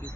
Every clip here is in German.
Geht.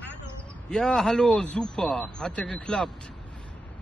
Hallo. Ja, hallo, super. Hat ja geklappt.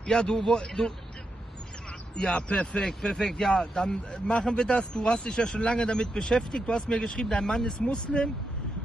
Ja, du, du, ja, perfekt, perfekt. Ja, dann machen wir das. Du hast dich ja schon lange damit beschäftigt. Du hast mir geschrieben, dein Mann ist Muslim.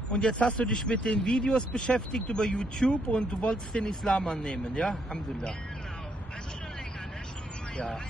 Und jetzt hast du dich mit den Videos beschäftigt über YouTube und du wolltest den Islam annehmen, ja? Alhamdulillah. Genau. Also schon länger, ne? Schon mein Ja.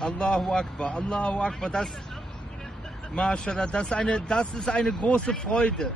Allahu Akbar, Allahu Akbar. Das, Mashallah, das ist, eine, das ist eine große Freude.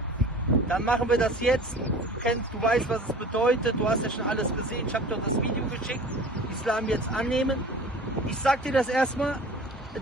Dann machen wir das jetzt. Du, weißt, was es bedeutet. Du hast ja schon alles gesehen. Ich habe dir das Video geschickt. Islam jetzt annehmen. Ich sag dir das erstmal.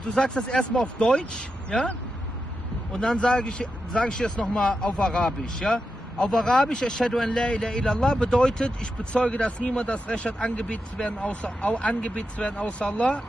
Du sagst das erstmal auf Deutsch, ja? Und dann sage ich, sage ich es nochmal auf Arabisch, ja? Auf Arabisch, Ashhadu an la ilaha illallah bedeutet, ich bezeuge, dass niemand das Recht hat, angebetet zu werden, außer, au- angebetet zu werden, außer Allah.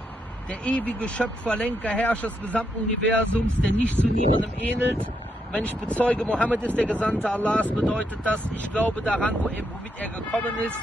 Der ewige Schöpfer, Lenker, Herrscher des gesamten Universums, der nicht zu niemandem ähnelt. Wenn ich bezeuge, Mohammed ist der Gesandte Allahs, bedeutet das, ich glaube daran, wo womit er gekommen ist.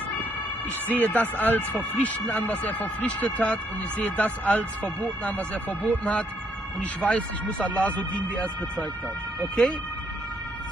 Ich sehe das als verpflichtend an, was er verpflichtet hat. Und ich sehe das als verboten an, was er verboten hat. Und ich weiß, ich muss Allah so dienen, wie er es gezeigt hat. Okay?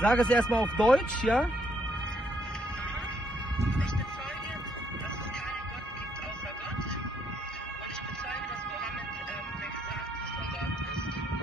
Sage es erstmal auf Deutsch, ja?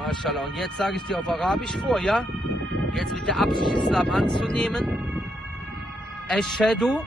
Gott ist. Mashallah. Und jetzt sage ich dir auf Arabisch vor, ja? Jetzt mit der Absicht, Islam anzunehmen. Ashhadu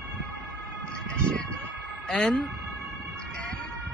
Ashhadu an an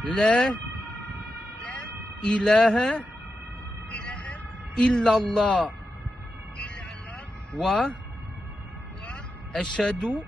la la ilaha ilaha illallah illallah wa wa ashhadu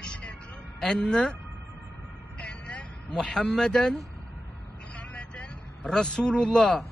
ashhadu anna anna Muhammadan Muhammadan Rasulullah. Rasulullah.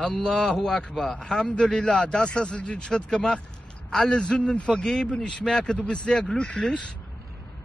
Allahu Akbar. Alhamdulillah, das hast du den Schritt gemacht. Alle Sünden vergeben. Ich merke, du bist sehr glücklich.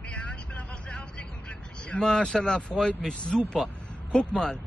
Ja, ich bin auch sehr aufgeregt und glücklich. Ja. Mashallah, freut mich. Super. Guck mal,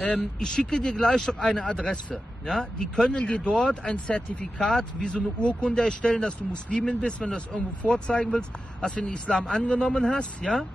ähm, ich schicke dir gleich schon eine Adresse. Ja? Die können dir dort ein Zertifikat, wie so eine Urkunde erstellen, dass du Muslimin bist, wenn du das irgendwo vorzeigen willst, was du den Islam angenommen hast. Ja?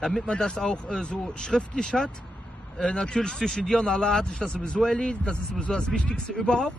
Damit man das auch äh, so schriftlich hat. Äh, natürlich zwischen dir und Allah hat sich das sowieso erledigt. Das ist sowieso das Wichtigste überhaupt.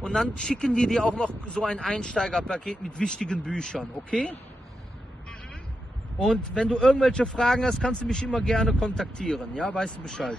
Und dann schicken die dir auch noch so ein Einsteigerpaket mit wichtigen Büchern, okay? Und wenn du irgendwelche Fragen hast, kannst du mich immer gerne kontaktieren, ja? Weißt du Bescheid.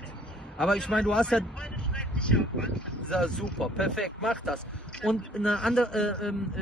Aber ich meine, du hast ja ja, super, perfekt, mach das. Und eine andere, äh, ähm,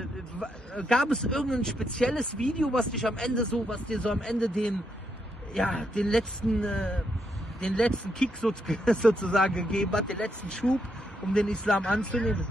äh, gab es irgendein spezielles Video, was dich am Ende so, was dir so am Ende den, ja, den letzten, äh, den letzten Kick so, sozusagen gegeben hat, den letzten Schub, um den Islam anzunehmen?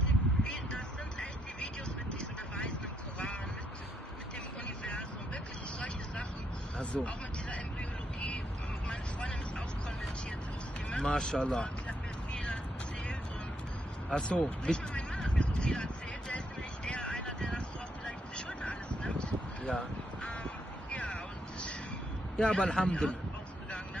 Wie- Das sind echt die Videos mit diesen Beweisen im Koran, mit, mit dem Universum, wirklich solche Sachen. Also, Auch mit dieser Embryologie. Meine Freundin ist auch konvertiert Muslime. Mashallah. Und hat mir viel erzählt und ach so, nicht nur mein Mann hat mir so viel erzählt. Der ist nämlich eher einer, der das so auf die leichte Schulter alles nimmt. ja. Ähm, ja, und Ja, aber Alhamdulillah. ausgegangen, ne?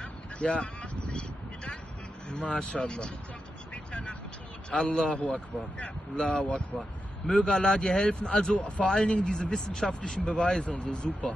Ja. Man macht sich Gedanken. um Mashallah. die Zukunft und später nach dem Tod. Allahu Akbar. Allahu Akbar. Möge Allah dir helfen. Also vor allen Dingen diese wissenschaftlichen Beweise und so super.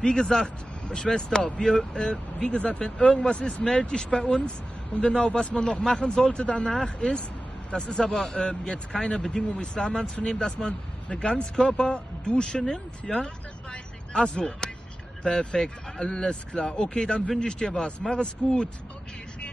Wie gesagt, Schwester, wir, äh, wie gesagt, wenn irgendwas ist, melde dich bei uns. Und genau, was man noch machen sollte danach ist, das ist aber ähm, jetzt keine Bedingung, um Islam anzunehmen, dass man eine Ganzkörperdusche nimmt, ja? Doch, das weiß ich. Das Ach so. weiß ich alles. Perfekt, alles klar. Okay, dann wünsche ich dir was. Mach es gut.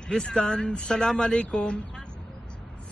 Bis dann. Salam alaikum.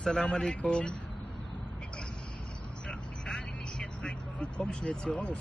Salam alaikum. Wie komme ich denn jetzt hier raus?